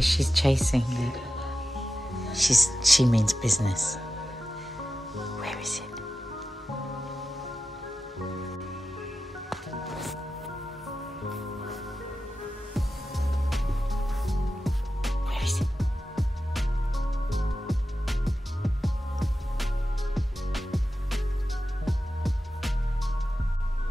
she's chasing? it. She's she means business.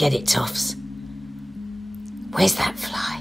Get it, Toffs? Where's that fly?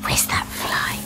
Where's that fly?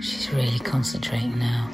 She's really concentrating now.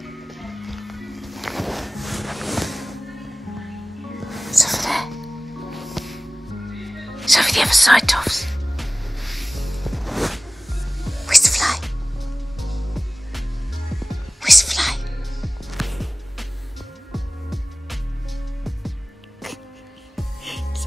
It's over there. It's over the other side, Toffs.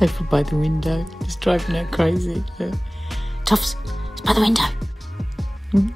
Over by the window. It's driving her crazy. Look. Toffs, it's by the window. Hmm?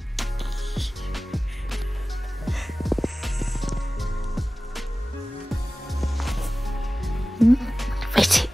Hmm? Where's it?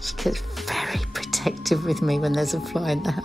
She gets very protective with me when there's a fly in the house.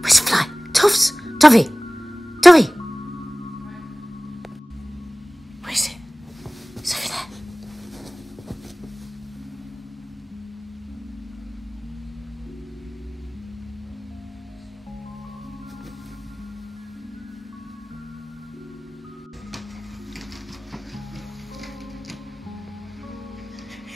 Where's the fly? Toffs! Toffee!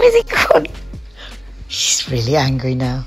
Where is it? Where's gone? She's really angry now.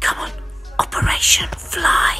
Come on, Operation Fly.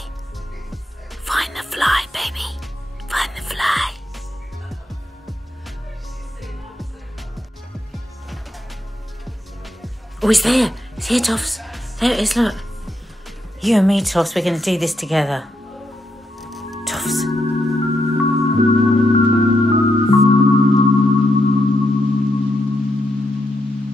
Find the fly, baby. Find the fly. Oh, he's there. He's here, Toffs. There it is, look. You and me, Toffs, we're going to do this together. Toffs.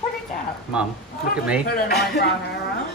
Put it down. Mum, look at me. Put an eyebrow hair on.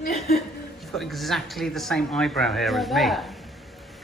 You've got exactly the same eyebrow hair as me.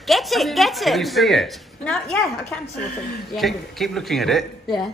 Get it, get it. Can you see it? No, yeah, I can see it. Yeah. Keep, keep looking at it. yeah.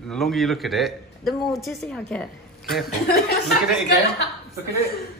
And the longer you look at it, The more dizzy I get. Careful. look at it again. Look at it.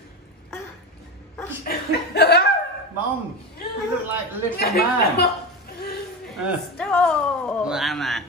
Mom, you look like a little man. Uh. Stop. Mama.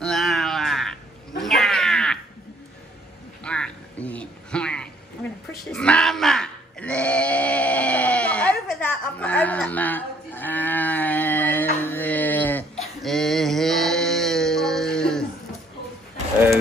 Mama. Nah. I'm going to push this. Mama. I've got over that. I've got over that. Uh, uh,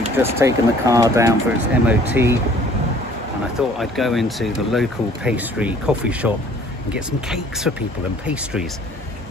Just taken the car down for its MOT and I thought I'd go into the local pastry coffee shop and get some cakes for people and pastries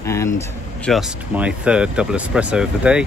and just my third double espresso of the day.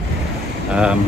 Um,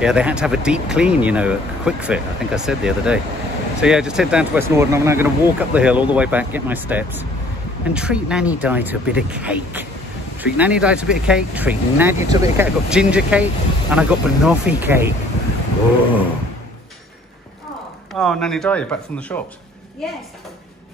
yeah, they had to have a deep clean, you know, a Kwik Fit, I think I said the other day. So yeah, just head down to West Norton. I'm now going to walk up the hill all the way back, get my steps and treat Nanny Di to a bit of cake. Treat Nanny Di to a bit of cake, treat Nadia to a bit of cake. I got ginger cake and I got banoffee cake. Oh. Oh, Nanny Di, you're back from the shops. Yes.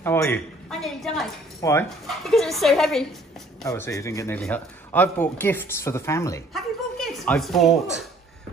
How are you? I nearly died Why? because it was so heavy. Oh, I see, you didn't get nearly hurt. I've bought gifts for the family. Have you bought gifts? I've bought,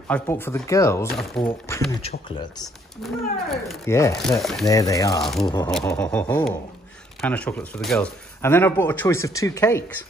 I've bought for the girls, I've bought Pina chocolates. No. Yeah, look, there they are. Panna chocolates for the girls. And then I bought a choice of two cakes.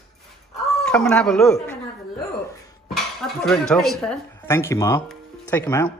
Oh, Come and have a oh, look. Come and have a look. I bought do you you reckon, a Tops? paper. Thank you, Ma. Take them out.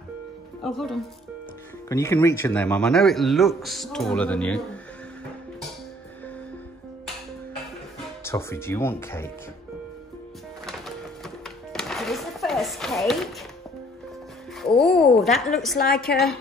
Oh, hold on. And you can reach in there, Mum. I know it looks oh, taller than you. Toffee, do you want cake? Here's the first cake. Oh, that looks like a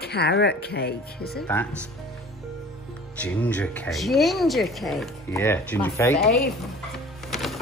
carrot cake, is it? That's ginger cake. Ginger cake. yeah, ginger My cake. favourite.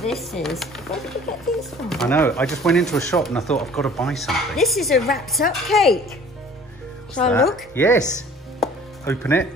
This is. Where did you get these from? I know. I just went into a shop and I thought I've got to buy something. This is a wrapped up cake. Shall I look? Yes. Open it.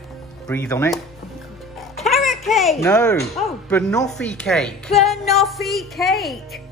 Breathe on it. Carrot cake. No. Oh. Banoffee cake. Banoffee cake.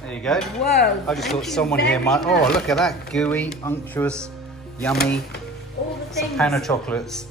There you go. Whoa. I just thought someone here might. Oh, look at that. Gooey, unctuous, yummy. All the things. Pan of chocolates.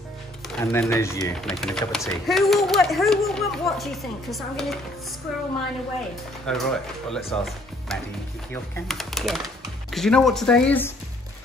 And then there's you making a cup of tea. Who will what? Who will want what? Do you think? Because I'm going to squirrel mine away. Oh, right. Well, let's ask Maddie if he'll can. Yeah. Because you know what today is?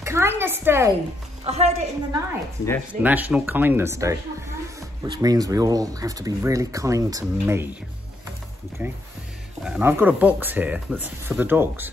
Kindness Day. I heard it in the night. Yes, actually. National Kindness Day. Which means we all have to be really kind to me. Okay? And I've got a box here that's for the dogs.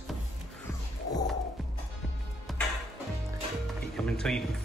Keep coming to you. Come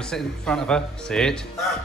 and sit in front of her. Sit. Oh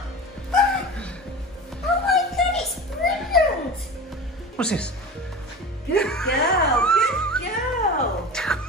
my god, it's brilliant! What's this? Good girl, good girl.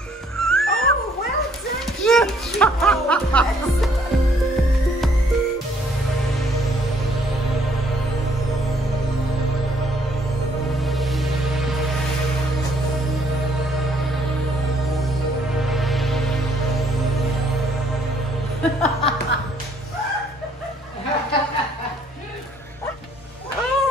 Oh, well done. Gigi.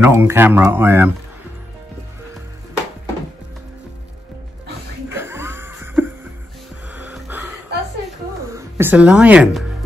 You're not on camera, I am. Oh That's so cool. It's a lion.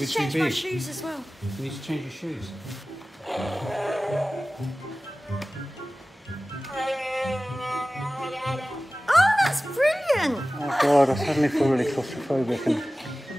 Need to change my shoes as well. You need to change your shoes. Oh, that's brilliant. Oh god, I suddenly feel really claustrophobic and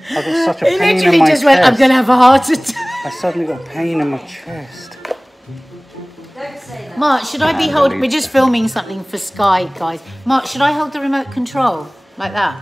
I've got such a He pain in my chest. He literally just chest. went, I'm going to have a heart attack. I suddenly got pain in my chest. Don't say that. Mark, should I be holding, we're just filming something for Sky, guys. Mark, should I hold the remote control like that?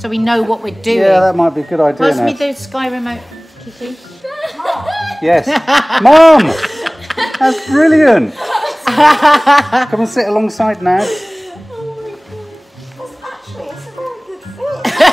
So we know what we're doing. Yeah, that might be a good idea Pass me now. the Sky remote, Kiki. Yes. Mom! That's brilliant! Come and sit alongside Nad. Oh my god. That's actually, it's a very good fit.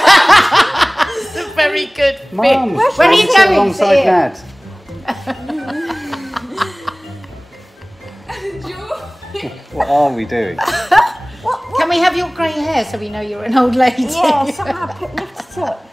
It's a very good fit. Mom, Where come are you and sit going? alongside Sit Nad. What are we doing? Can we have your grey hair so we know you're an old lady? Yeah, somehow put lift it up.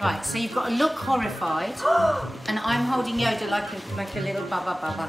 Right, so you've got to look horrified, and I'm holding Yoda like a like a little baba baba.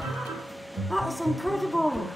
That was incredible.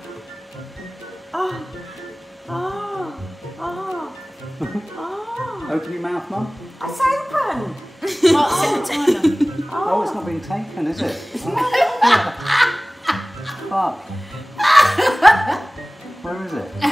Oh, oh, oh, oh. Open your mouth, Mum. It's open. Mark, set the. Oh, it's not being taken, is it? Fuck. Where is it?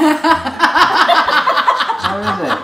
Where is it?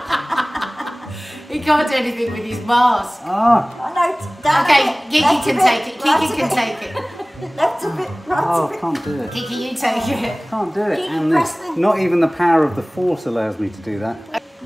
He can't do anything with his mask. Ah, Oh, no, down Okay, bit, Kiki can take it. right Kiki a can take it. Left a bit, right oh, a bit. can't do it. Kiki, you take it. Can't do it. Keep And this, not even the power of the force allows me to do that.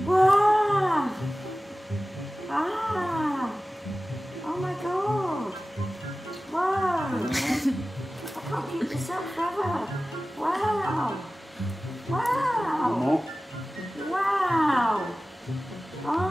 Wow.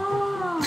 Oh.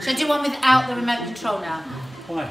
Should I do one without the remote control now? Why?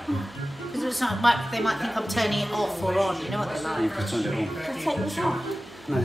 Because it's not, might, they might think I'm turning it off or on. You know what they're like. You could turn it on. Should off? No.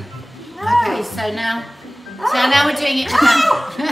Okay, so now, so now we're doing it without. so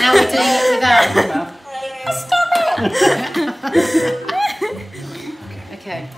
now we're doing it without. Stop it! okay.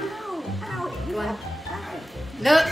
Ow, ow, Look.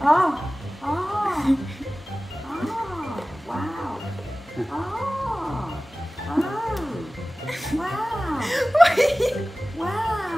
Oh.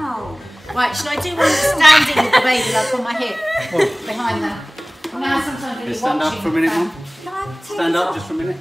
Wow. Right, should I do one standing with the baby like on my hip behind that? Now sometimes when you're Stand up for a minute, Mum. Can I take Stand up just for a minute.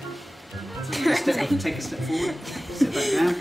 Take a step, take a step forward. Sit back down.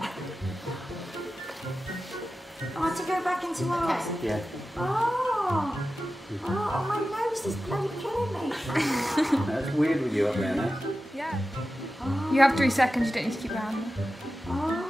I Oh, to go back into ours. Yeah. Oh. oh, oh, my nose is bloody killing me. Oh, That's weird with you up there now. Yeah. You have three seconds, you don't need to keep your hand oh, oh,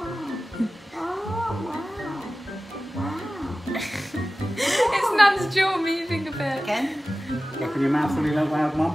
It's Nan's jaw moving a bit. Again. Open your mouth really loud, Mum.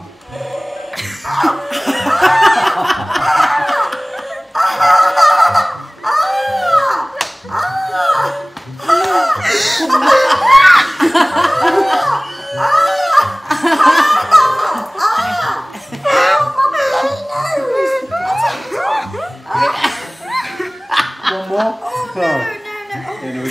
One more? Oh, no, no, no.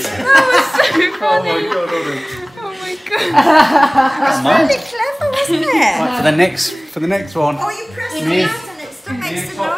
Oh my god, hold on. Oh my god. Really clever, wasn't it? Right, for the next for the next one. Oh, you press Me. it out and it still makes the noise.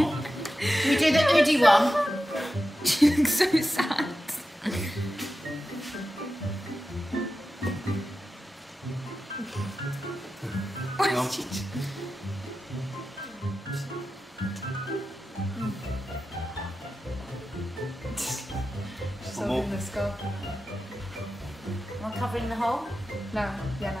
Am I covering the hole? No, yeah, no.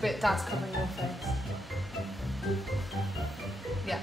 But Dad's covering your face. Yeah.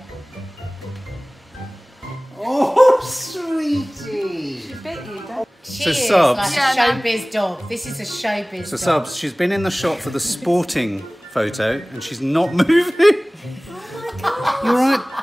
Oh, sweetie. She bit you, don't She So is subs. like Yeah, a no. showbiz dog. This is a showbiz So dog. subs, she's been in the shot for the sporting photo and she's not moving. Oh my god, You're right.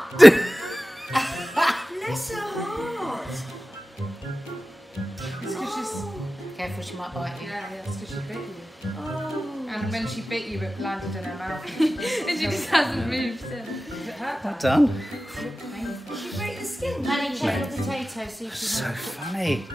Bite you. Yeah, yeah, it's because she bit you. Oh. And when she bit you, it landed in her mouth. and she just hasn't moved since. Does it hurt that? Done. She you break the skin? Nanny, check the potato, see if she's So funny.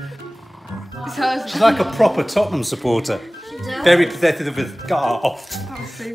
It's. She's like a proper Tottenham supporter. She does. Very pathetic with scarf. Oh, so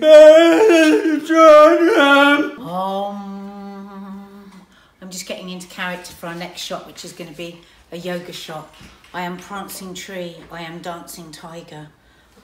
Tottenham. Um, I'm just getting into character for our next shot, which is going to be a yoga shot. I am prancing tree. I am dancing tiger.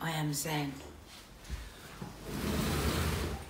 I am zen.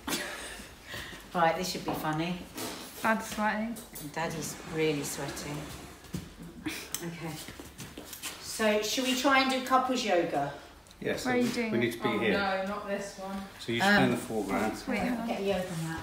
right, this should be funny. Dad's sweating. Daddy's really sweating. Okay. So, should we try and do couples yoga? Yes, Where are you doing we need to be oh, here. No, not this one. So you should be in the um, foreground. Wait, hang on. Get a yoga mat.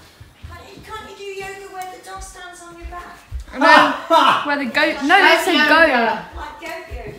Can't you, can't you do yoga where the dog stands on your back? No, where the goat. No, that's a goat.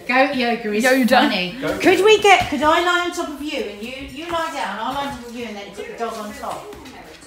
Yoga. Like goat yoga. Goat yoga is Yoda. funny. Could we get? Could I lie on top of you and you you lie down? I'll lie on top of you and then put the dog on top.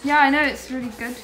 Yeah, I know it's really good.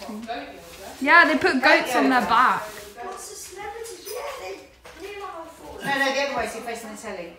Yeah, they put goats on their back. Lots of celebrities, yeah, they kneel on all fours. No, no, the other way. So you're facing the telly.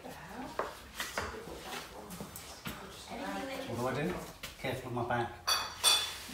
What do I do? Careful on my back.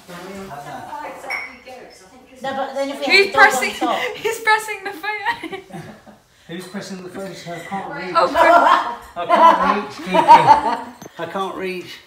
How exactly goes? I think 'cause No, but then if you Who's the dog pressing? on top. Who's pressing the photo? Who's pressing the phone? I can't reach. Oh, I can't reach, Kiki. I can't reach.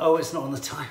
Oh, it's not on the time.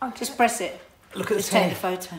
Oh, Just press it. Look at the Just take telly. the photo.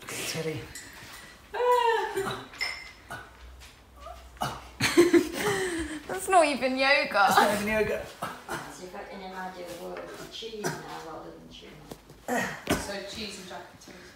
Look at the telly. that's not even yoga. Having yoga. See if I can imagine a word of cheese now rather than tuna. So cheese and jacket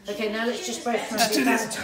Okay, now let's just break try and do that.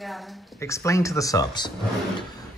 Yeah. Explain to the subs.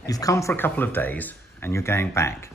You've come for a couple of days and you're going back.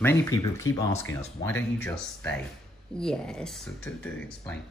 Many people keep asking us, why don't you just stay? Yes. So do, do explain.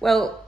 Well,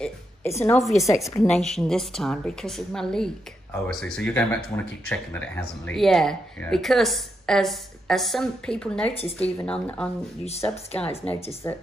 it, it's an obvious explanation this time because of my leak. Oh, I see. So you're going back to want to keep checking that it hasn't leaked. Yeah, Yeah. because as as some people noticed, even on on you subs guys noticed that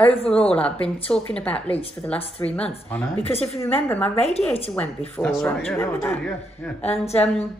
overall I've been talking about leaks for the last three months. I know. Because if you remember, my radiator went before. That's right. Yeah, no, I remember did. Yeah, yeah. And um,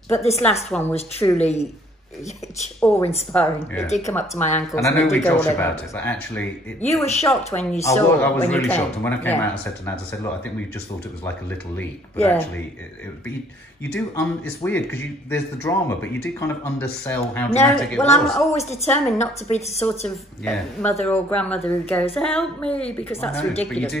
but this last one was truly, awe-inspiring. Yeah. It did come up to my ankles. And I know it we over. about it, that actually... It, You were shocked when you I saw was, I was when you really shocked, and when I came Yeah. out, I said to Nat, I said, "Look, I think we just thought it was like a little leak, but Yeah. actually, it, it, but you, you do. Un, it's weird because you there's the drama, but you do kind of undersell how No, dramatic it well, was. Well, I'm always determined not to be the sort of uh, Yeah. mother or grandmother who goes, "Help me," because that's know, ridiculous. But you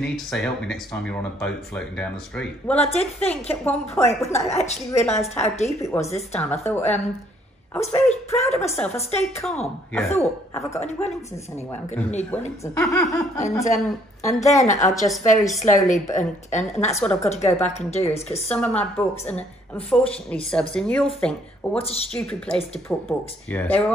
do need to say, "Help me" next time you're on a boat floating down the street. Well, I did think at one point when I actually realised how deep it was this time, I thought, um, I was very proud of myself. I stayed calm. I thought, have I got any Wellingtons anyway? I'm going to need Wellington. and um, and then I just very slowly, and, and, and that's what I've got to go back and do is because some of my books, and unfortunately, subs, and you'll think, well, what a stupid place to put books. Yes. They were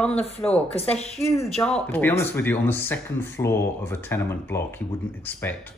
on the floor because they're huge art But books. to be honest with you, on the second floor of a tenement block, you wouldn't expect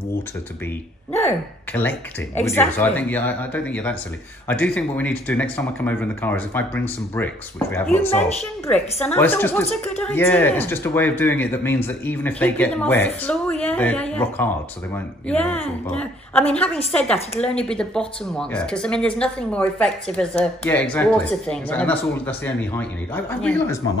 water to be no. collecting, would you? So I think, yeah, I, I don't think you're that silly. I do think what we need to do next time I come over in the car is if I bring some bricks, which we have You lots of. mentioned bricks, and Well, I thought, what a, a, good idea. Yeah, it's just a way of doing it that means that even if they get off the wet, floor, yeah, they're yeah, yeah. rock hard, so they won't. You know, Yeah, fall no. I mean, having said that, it'll only be the bottom ones because I mean, there's nothing more effective as a Yeah, exactly. water thing. Exactly. And that's all. That's the only height you need. I, I Yeah. realise, Mum,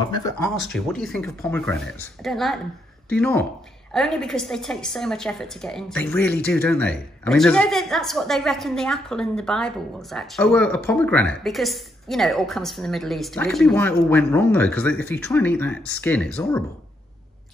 I've never asked you. What do you think of pomegranates? I don't like them Do you not? Only because they take so much effort to get into. They really do, don't they? I but mean, you know that that's what they reckon the apple in the Bible was actually. oh, a, a pomegranate. because you know it all comes from the Middle East. That could be why it all went wrong, though. Because if you try and eat that skin, it's horrible.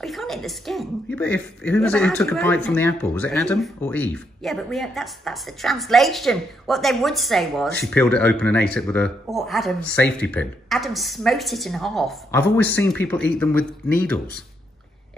Oh, you can't eat the skin. Yeah, but if who was but it who took a bite from the apple? Was it Adam or Eve? Yeah, but we that's that's the translation. What they would say was, She peeled it open and ate it with a "Oh, Adam, safety pin. Adam smote it in half." I've always seen people eat them with needles.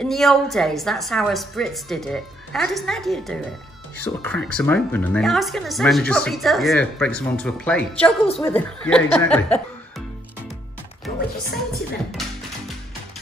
In the old days, that's how us Brits did it. How does Nadia do it? She sort of cracks them open and then Yeah, I was gonna say, she probably to does. yeah breaks them onto a plate. Juggles with it. Yeah, exactly. What would you say to them?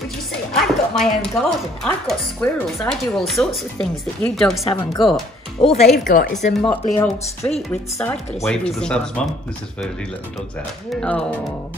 Would you say, I've got my own garden, I've got squirrels, I do all sorts of things that you dogs haven't got. All they've got is a motley old street with cyclists Wave to the subs, on. mum. This is for you let the dogs out. Oh,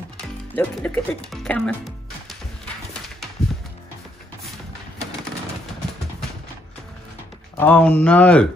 look, look at the camera. Oh no!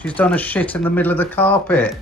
She's done a shit in the middle of the carpet.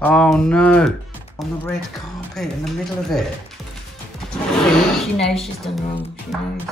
Oh no! On the red carpet in the middle of it. She knows she's done wrong, she knows.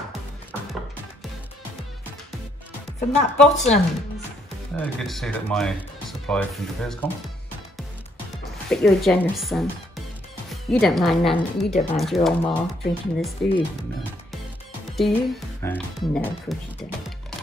From that bottom. Oh, good to see that my supply of ginger beer has gone. But you're a generous son. You don't mind Nan, you don't mind your old ma drinking this, do you? No. Do you? Of course you don't.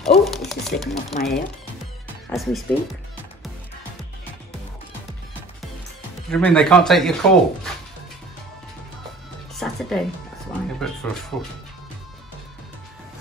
Oh, this is slipping off my ear as we speak. What do you mean they can't take your call? Saturday, that's why. Yeah, but for a foot.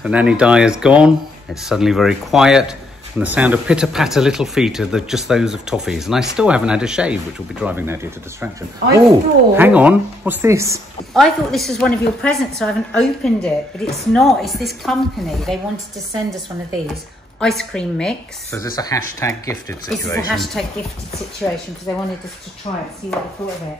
So Nanny is gone. It's suddenly very quiet, and the sound of pitter patter little feet are the, just those of toffees. And I still haven't had a shave, which will be driving Nadia to distraction. I oh, thought- hang on. What's this? I thought this was one of your presents, so I haven't opened it, but it's not. It's this company. They wanted to send us one of these ice cream mix. So is this a hashtag gifted This situation? is a hashtag gifted situation because they wanted us to try it, see what they thought of it.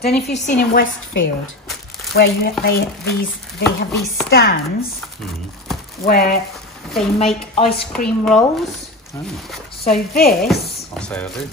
Don't know if you've seen in Westfield where you they these they have these stands mm-hmm. where they make ice cream rolls. So this I'll say I do.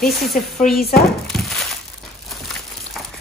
this is a freezer.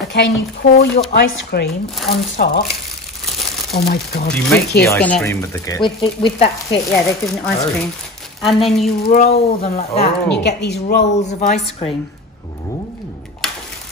Okay, and you pour your ice cream on top. Oh my god! Do you make the ice gonna- cream with the kit? With the, with that kit, yeah, they've given ice Oh. cream, and then you roll them like that, and you Oh. get these rolls of ice cream. Ooh,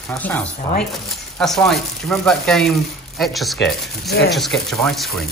that sounds fun. Exciting. That's like, do you remember that game Etch a Sketch? It's Yeah. Etch a Sketch of ice cream.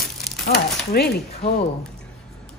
Oh, that's really cool.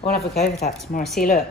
We'll have a go with that tomorrow. See, look.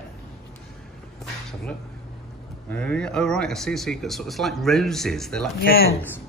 Let's have a look. Oh, yeah. oh right, I see. So you've got sort of, it's like roses. They're like Yeah. petals.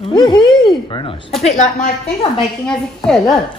Mm. Woohoo! Very nice. A bit like my thing I'm making over here. Look.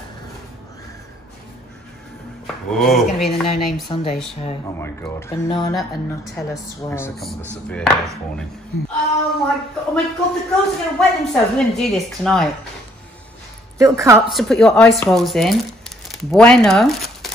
This is going to be in the No Name Sunday show. Oh my god. Banana and Nutella This swirls. has come with a severe health warning. Oh my god! Oh my god! The girls are going to wet themselves. We're going to do this tonight. Little cups to put your ice rolls in. Bueno,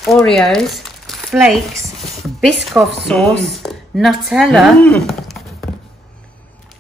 Oreos, flakes, Biscoff sauce, Nutella,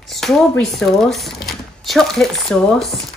strawberry sauce, chocolate sauce,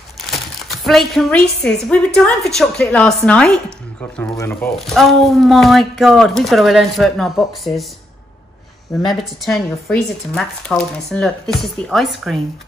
flake and Reese's. We were dying for chocolate last night. Oh god, they're all in a box. Oh my god, we've got to learn to open our boxes. Remember to turn your freezer to max coldness. And look, this is the ice cream.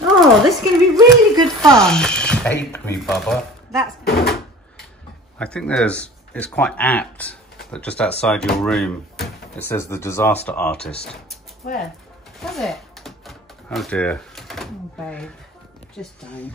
Oh, this is going to be really good fun. Shake me, Bubba. That's I think there's, it's quite apt that just outside your room it says the disaster artist. where? Does it? Oh dear. Oh, babe, just don't.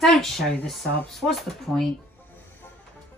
Don't show the subs. What's the point?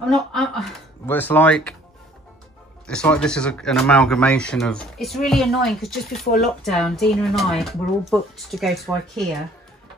I'm not. I'm, uh, Well, it's like, it's like this is a, an amalgamation of, it's really annoying because just before lockdown, Dina and I were all booked to go to IKEA,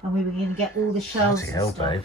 and we were going to get all the shelves. bloody and hell, stuff.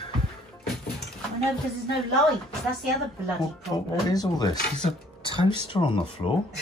babe. I know because there's no lights. That's the other bloody What, what, problem. what is all this? There's a toaster on the floor.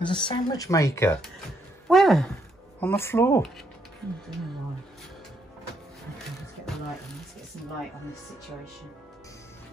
There's a sandwich maker Where? on the floor. Let's get the light on. Let's get some light on this situation.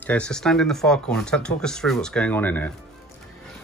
Okay, so stand in the far corner. T- talk us through what's going on in here.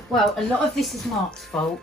Well, a lot of this is Mark's fault.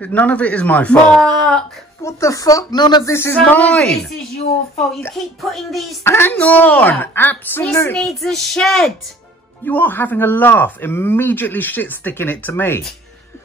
None of it is my fault. Mark! What the fuck? None of this is Some of mine. this is your fault. You keep putting these. Hang on. here. This needs a shed. You are having a laugh. Immediately shit sticking it to me.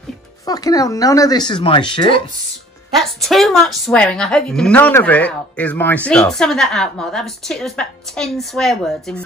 Fucking hell, none of this is my shit. That's too much swearing. I hope you can. None of that it out. is my Bleep Leave some of that out, Mark. That was two. There was about ten swear words. In...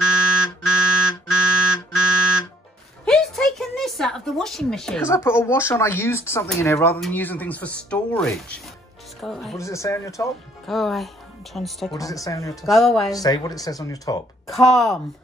the washing machine? Because I put a wash on, I used something in here rather than using things for storage. Just go away. What does it say on your top? Go away. I'm trying to stick What calm. does it say on your top? Go away. Say what it says on your top. Calm.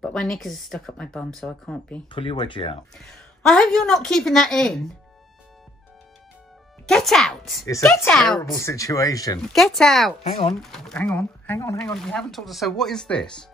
But my knickers are stuck up my bum, so I can't be. Pull your wedgie out. I hope you're not keeping that in. Get out. It's Get a terrible situation. Get out. Hang on, hang on, hang on, hang on. You haven't told us. So what is this?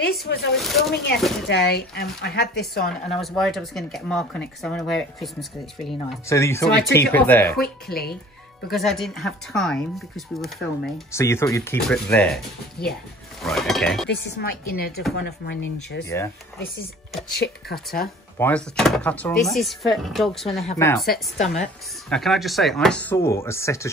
This was, I was filming yesterday and I had this on and I was worried I was going to get a mark on it because I want to wear it at Christmas because it's really nice. So you thought so I you'd keep it, it there? quickly because I didn't have time because we were filming. So you thought you'd keep it there? Yeah. Right, okay. This is my innard of one of my ninjas. Yeah. This is a chip cutter. Why is the chip cutter on This there? is for dogs when they have Now- upset stomachs. Now, can I just say, I saw a set of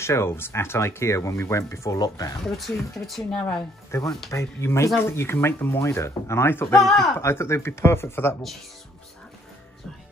shelves at IKEA when we went before lockdown. They were too, they were too narrow. They weren't, babe. You make, I you can make them wider, and I thought they would Ah! be, I thought they'd be perfect for that wall. Jesus, what was that? Sorry.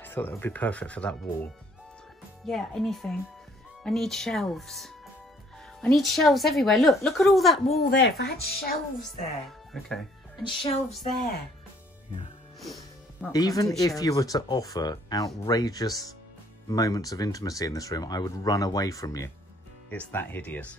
I thought that would be perfect for that wall. Yeah, anything. I need shelves. I need shelves everywhere. Look, look at all that wall there. If I had shelves there Okay. and shelves there. Well, Even if you were to offer outrageous moments of intimacy in this room, I would run away from you. It's that hideous.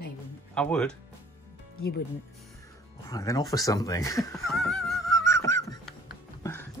No, you wouldn't. I would. You wouldn't. All right, then offer something.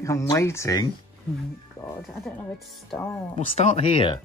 I'm waiting. Oh God, I don't know where to start. We'll start here.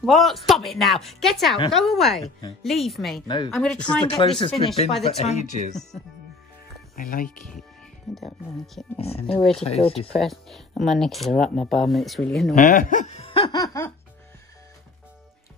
what? Stop it now. Get out. Go away. Leave me. No, I'm going to try and get this finished by the time. ages. I like it. I don't like it. in Yeah. the I already feel closest- depressed. And my knickers are up my bum. It's really annoying.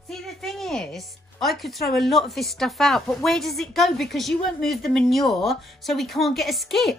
See, the thing is, I could throw a lot of this stuff out, but where does it go? Because you won't move the manure, so we can't get a skip.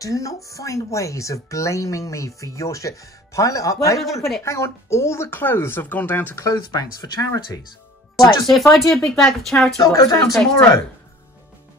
Do not find ways of blaming me for your shit. Pile it up. Where I am I gonna put it? Hang on. All the clothes have gone down to clothes banks for charities. Right, just- so if I do a big bag of charity, They'll go down take tomorrow.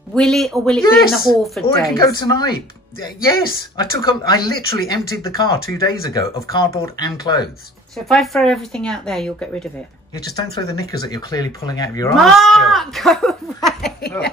Will it, or will it be in the Yes. hall for or days? it can go tonight. Yes. I took. A, I literally emptied the car two days ago of cardboard and clothes. So if I throw everything out there, you'll get rid of it. You just don't throw the knickers that you're clearly pulling out of your arse. Mark, go away. Look,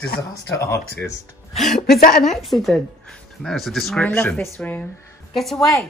disaster artist. Was that an accident? No, it's a Oh, I description. love this room. Get away.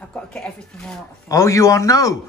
I've got to get everything out. I think. Oh, you are no,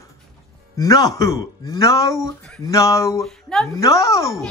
no, no, no, No, no.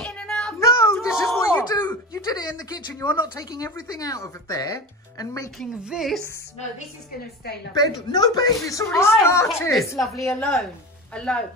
I'm not getting it out of the No, this is what you do. You did it in the kitchen. You are not taking everything out of it there and making this No, this is going to stay lovely. bed. No, babe, it's already I've kept started. this lovely alone. Alone.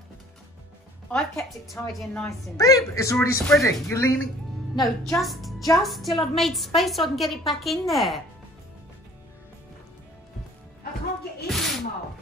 I've kept it tidy and nice in Babe, it's already spreading. You're leaning. No, just just till I've made space so I can get it back in there. I can't get in anymore.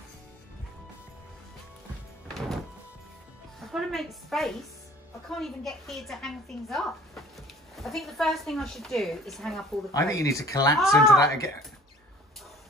I've got to make space. I can't even get here to hang things up. I think the first thing I should do is hang up all the. I think you need to collapse Ah! into that again.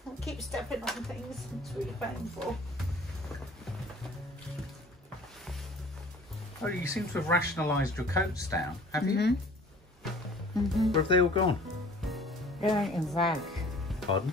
I keep stepping on things. It's really painful. Oh, you seem to have rationalised your coats down, have you? Mm-hmm. Where have they all gone? They're in rag. Pardon?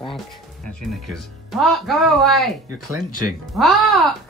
Rag. How's your knickers? Mark, go away. You're clenching. Mark!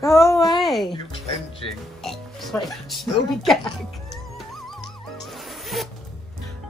Go away. You're clenching. Sorry, lovely gag.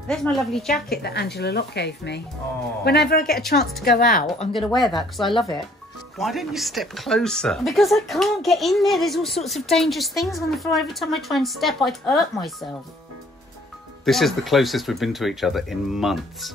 There's my lovely jacket that Angela Locke gave me. Oh. Whenever I get a chance to go out, I'm going to wear that because I love it. Why don't you step closer? Because I can't get in there. There's all sorts of dangerous things on the floor. Every time I try and step, I hurt myself. This is the closest we've been to each other in months.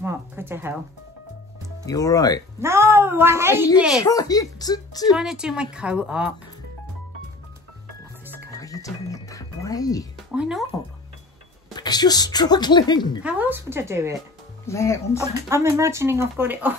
What? Go to hell. You all right? No, I Are hate you this. trying to do? trying to do my coat up. This Why are you doing it that way? Why not? Because you're struggling. How else would I do it? Lay it on top. I'm imagining I've got it on.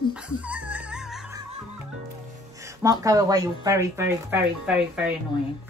Mark, go away. You're very, very, very, very, very annoying.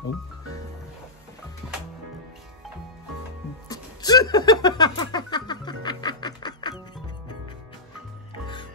Why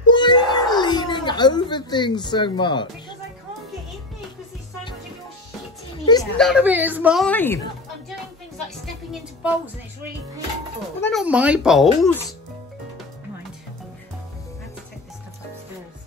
are you leaning over things so much? Because I can't get in there because there's so much of your shit in here. There's none of it is mine. Look, I'm doing things like stepping into bowls and it's really painful. Well, they're not my bowls. Mind. I have to take this stuff upstairs.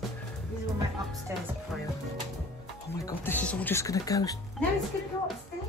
These are all my upstairs pile. Oh my god, this is all just gonna go. No, it's going to go upstairs.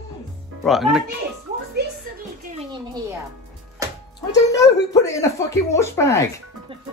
Right, I'm What gonna. this? What's this suddenly doing in here? I don't know who put it in a fucking wash bag.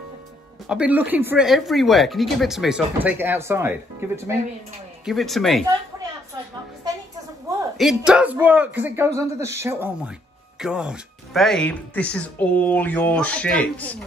I've been looking for it everywhere. Can you give it to me so I can take it outside? Give it to me. Very annoying. Give it to me. Don't put it outside, Mark, because then it doesn't work. It does work because it goes under the shelf. Oh my god. Babe, this is all your Not shit.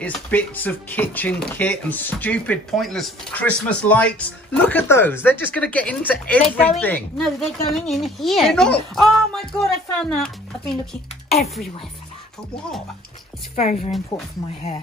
It's bits of kitchen kit and stupid, pointless Christmas lights. Look at those. They're just going to get into They're everything. going, no, they're going in here. They're not. Oh my god, I found that. I've been looking everywhere for that. For what? It's very, very important for my hair.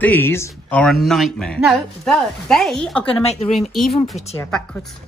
These are a nightmare. No, the, they are going to make the room even prettier. Backwards.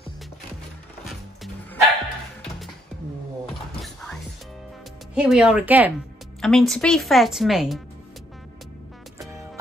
Here we are again. I mean, to be fair to me,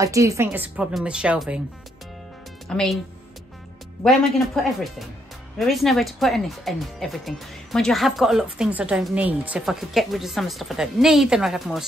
I do think it's a problem with shelving. I mean, where am I going to put everything? There is nowhere to put any, any, everything. Mind you, I have got a lot of things I don't need. So if I could get rid of some of the stuff I don't need, then I'd have more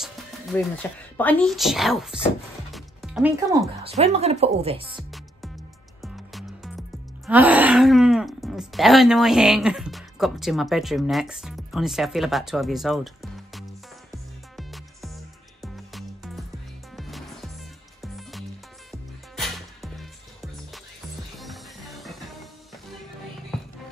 room. in the shelf. But I need shelves. I mean, come on, girls. Where am I going to put all this? it's so annoying. Got to my bedroom next. Honestly, I feel about 12 years old.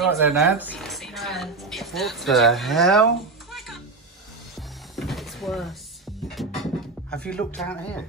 Right there, Nads? What the hell? It's worse. Have you looked out here?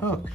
Look.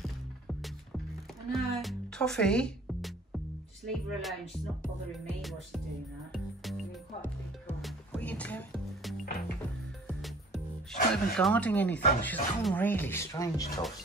I know. Toffee? Just leave her alone. She's not bothering me while she's doing that. Mean, quite a big girl. What are you doing? She's not even guarding anything. She's gone really strange, Toff.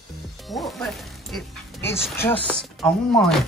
What the? It, it's just. Oh my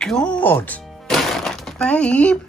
god! Babe!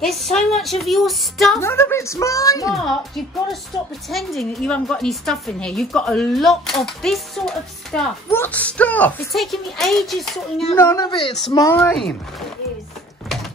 There's so much of your stuff. None of it's mine! Mark, you've got to stop pretending that you haven't got any stuff in here. You've got a lot of this sort of stuff. What stuff? It's taking me ages sorting out. None of it's mine! It is.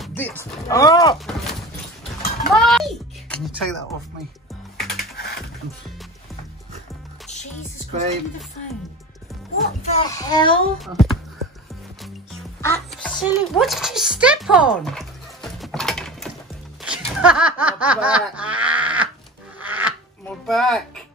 This. Oh! Mike! Can you take that off me? Jesus Christ, Babe. give me the phone. What the hell? You absolute. What did you step on? My back! My back.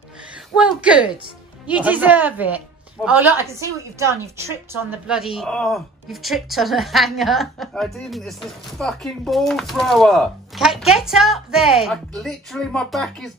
Well, good. You deserve it. Oh, look, I can see what you've done. You've tripped on the bloody. Oh, You've tripped on a hanger. I didn't. It's this fucking ball thrower. Okay, Get up then. I, literally, my back is.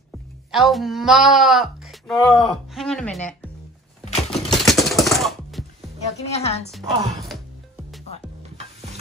Oh, Mark. Oh, Hang on a minute. Oh. Yeah, give me a hand. oh.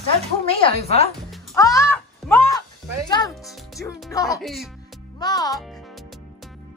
Don't pull me over. Ah! Mark! Babe. Don't! Do not! Babe. Mark!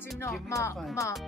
Do not, Give me the Mark. Mark.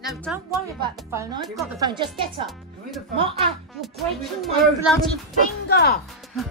No, don't worry about the phone. I've Give got the the phone. Just get up. Give me the phone. Mark, ah, you're breaking my phone. bloody finger.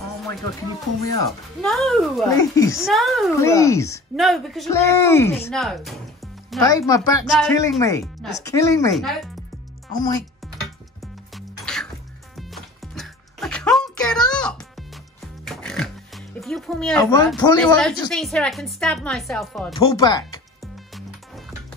Oh my god, can you pull me up? No! Please. No! Please. No, because you're going to pull me. No. No. Babe, my back's No. killing me. No. It's killing me. No. Oh my. Pull me over, won't pull you there's loads of things here I can stab myself on. Pull back.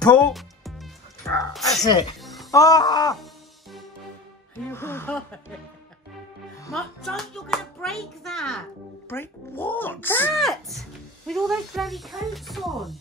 Pull. That's it. Ah! Mark, don't, you're going to break that. Break what? That! With all those bloody coats on.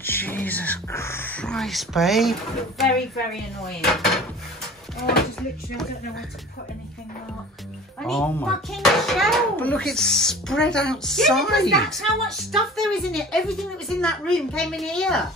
Jesus Christ, babe. You're very, very annoying. Oh, I just literally, I don't know where to put anything, Mark. I need Oh my- fucking shelves. But look, it's spread Yeah, outside. because that's how much stuff there is in it. Everything that was in that room came in here.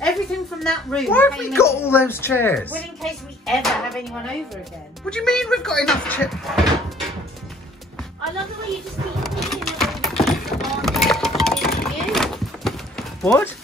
Everything from that room. Why have we in- got all those chairs? Well, in case we ever have anyone over again. What do you mean we've got enough chairs? I love the way you just keep thinking of all the things that aren't you. What?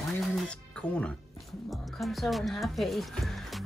Why are you in this corner? I'm so unhappy.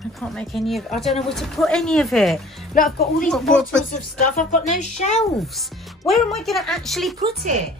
I can't make any of I don't know where to put any of it. Look, I've got all these What- what- bottles but- of stuff. I've got no shelves. Where am I going to actually put it?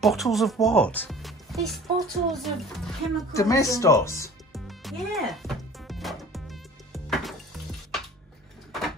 Bottles of what? These bottles of chemicals. Domestos. and- Yeah.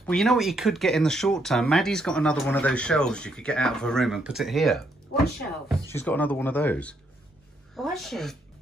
Well, you know what you could get in the short term? Maddie's got another one of those shelves you could get out of her room and put it here. What shelves? She's got another one of those. Oh, has she?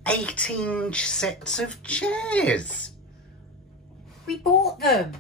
18 sets of chairs. We bought them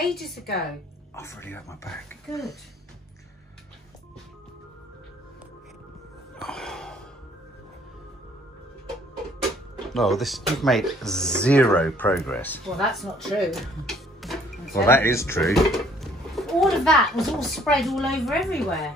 ages ago. I've already hurt my back. Good. No, this you've made zero progress. Well, that's not true. Well, that is true. All of that was all spread all over everywhere.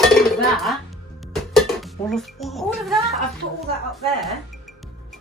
All of that. All of what? All of that. I've put all that up there.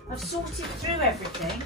I've sorted through everything.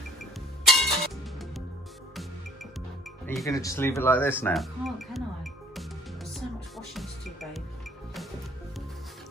Are you going to just leave it like this now? I can't, can I? There's so much washing to do, babe.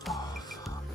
Oh,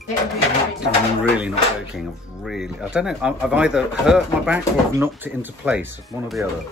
Irritated. I'm really not joking. I've really, I don't know. I've either hurt my back or I've knocked it into place. One or the other.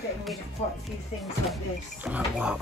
Getting rid of quite a few things like this. Like what?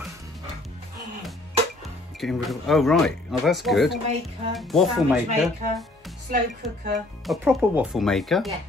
Getting rid of. Oh right. Oh, that's good. Waffle maker. Waffle maker. maker. Slow cooker. A proper waffle maker. Yeah,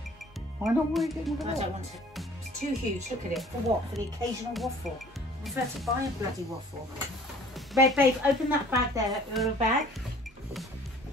Why not? Why are you getting rid of I that? don't want it. It's too huge. Look at it. For what? For the occasional waffle. I prefer to buy a bloody waffle. Babe, babe, open that bag there. That little bag.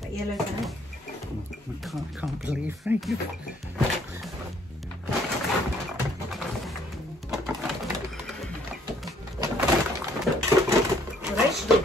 That yellow bag. I can't, I can't believe you.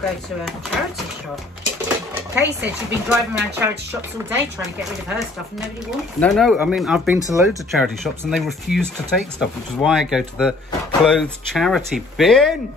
Go to a charity shop. Kay said she'd been driving around charity shops all day trying to get rid of her stuff and nobody wants it. No, no. I mean, I've been to loads of charity shops and they refuse to take stuff, which is why I go to the clothes charity bin.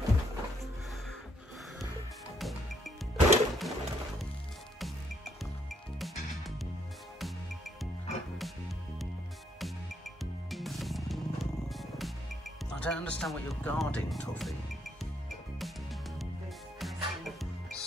I don't understand what you're guarding, Toffee.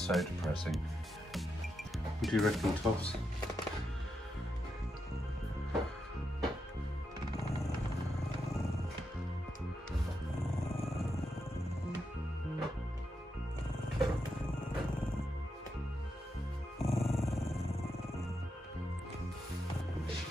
So depressing. What do you reckon, Toffs?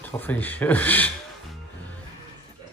Toffee, shush.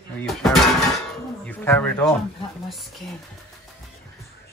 Oh, you've carried, you've carried on. Out my skin.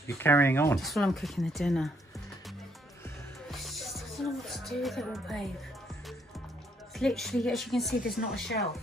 You're carrying on. That's while I'm cooking the dinner. It's literally, as you can see, there's not a shelf.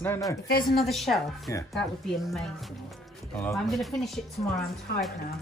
No, no. If there's another shelf, Yeah. that would be amazing. I'm going to finish it tomorrow. I'm tired now.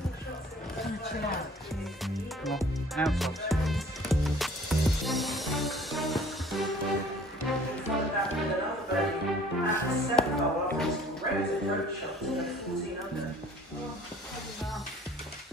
I'm going to chill out. Come on, out,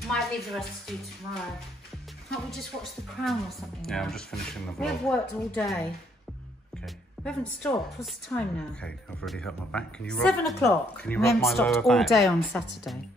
Might leave the rest to do tomorrow. Can't we just watch The Crown or something? Yeah, now? I'm just finishing the vlog. We have worked all day. Okay, We haven't stopped. What's the time now? okay. I've already hurt my back. Can you rub? Seven o'clock. Can you we rub haven't my stopped all back? day on Saturday.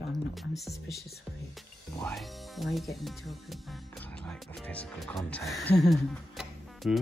I'm not. I'm suspicious of you. Why? Why are you getting into a good man? 'Cause I like the physical contact. hmm?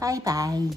Bye bye.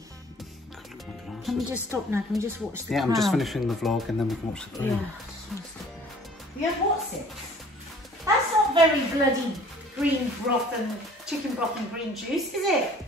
God, look at my Can we just stop now? Can we just watch the Yeah, I'm just finishing the vlog and then we can watch the Yeah. Crown. You have what's it? Very bloody green broth and chicken broth and green juice, is it?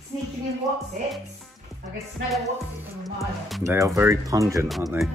Sneaking in what's it? I can smell a what's it from a mile. They are very pungent, aren't they?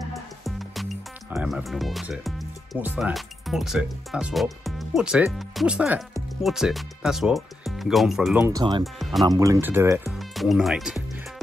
I am having a what's it. What's that? What's it? That's what. What's it? What's that? What's it? That's what. Can go on for a long time and I'm willing to do it all night.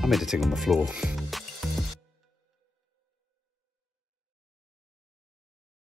I'm editing on the floor.